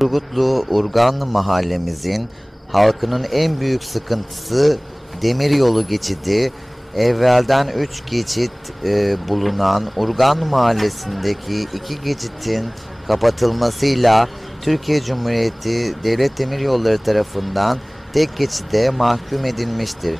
Turgutlu Urganlı mahallemizin halkının en büyük sıkıntısı demiryolu geçidi. Evvelden 3 geçit e, bulunan Urganlı mahallesindeki iki geçitin kapatılmasıyla Türkiye Cumhuriyeti Devlet Demiryolları tarafından tek geçide mahkum edilmiştir.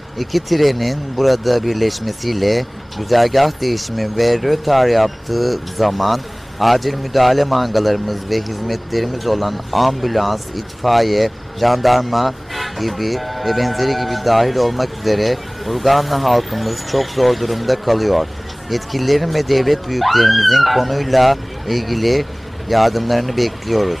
İki trenin burada birleşmesiyle güzergah değişimi ve rötar yaptığı zaman acil müdahale mangalarımız ve hizmetlerimiz olan ambulans, itfaiye, jandarma gibi ve benzeri gibi dahil olmak üzere Urganlı halkımız çok zor durumda kalıyor. Yetkililerin ve devlet büyüklerimizin konuyla ilgili yardımlarını bekliyoruz.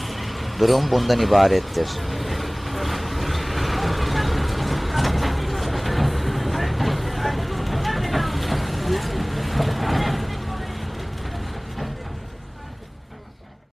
Durum bundan ibarettir.